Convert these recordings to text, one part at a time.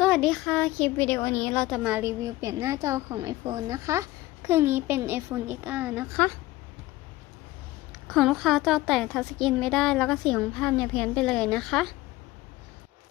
สวัสดีค่ะ คลิปวิดีโอนี้เราจะมารีวิวเปลี่ยนหน้าจอของ iPhone นะคะ เครื่องนี้เป็น iPhone XR นะคะ ของลูกค้าจอแตกทัชสกรีนไม่ได้ แล้วก็สีของภาพเนี่ยเพี้ยนไปเลยนะคะ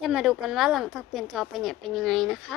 จะมาดูกันว่าหลังจากเปลี่ยนจอไปเนี่ยเป็นยังไงนะคะ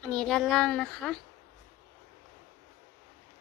อันนี้ด้านล่างนะคะ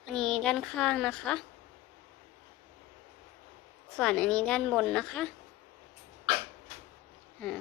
อันนี้ด้านข้างนะคะ ส่วนอันนี้ด้านบนนะคะ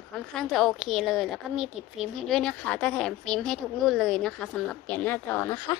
ค่อนข้างจะโอเคเลย แล้วก็มีติดฟิล์มให้ด้วยนะคะ จะแถมฟิล์มให้ทุกรุ่นเลยนะคะสำหรับเปลี่ยนหน้าจอนะคะ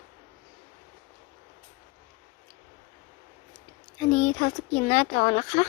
อันนี้ทัชสกรีนหน้าจอนะคะ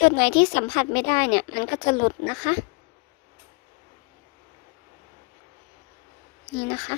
จุดไหนที่สัมผัสไม่ได้เนี่ย มันก็จะหลุดนะคะ นี่นะคะ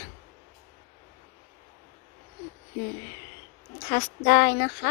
ทัชได้นะคะ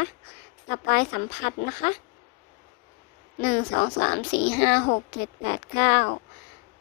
ต่อไปสัมผัสนะคะ หนึ่งสองสามสี่ห้าหกเจ็ดแปดเก้า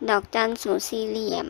ดอกจันศูนย์สี่เหลี่ยม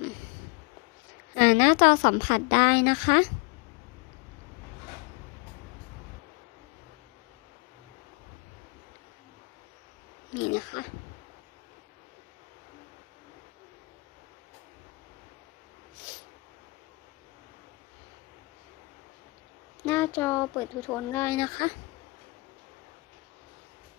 อ่าหน้าจอสัมผัสได้นะคะ นี่นะคะหน้าจอเปิดทูโทนได้นะคะ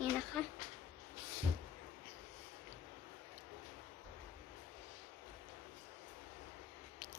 นี่นะคะ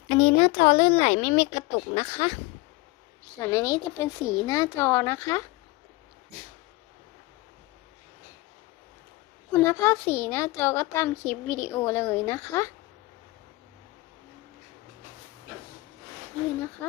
อันนี้หน้าจอลื่นไหลไม่มีกระตุกนะคะ ส่วนอันนี้จะเป็นสีหน้าจอนะคะ คุณภาพสีหน้าจอก็ตามคลิปวิดีโอเลยนะคะ นี่นะคะ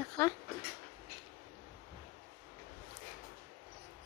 นะคะ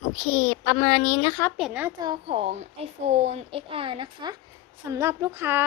โอเค ประมาณนี้นะคะ เปลี่ยนหน้าจอของ iPhone XR นะคะสำหรับลูกค้า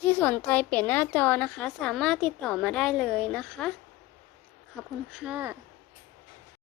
ที่สนใจเปลี่ยนหน้าจอนะคะ สามารถติดต่อมาได้เลยนะคะ ขอบคุณค่ะ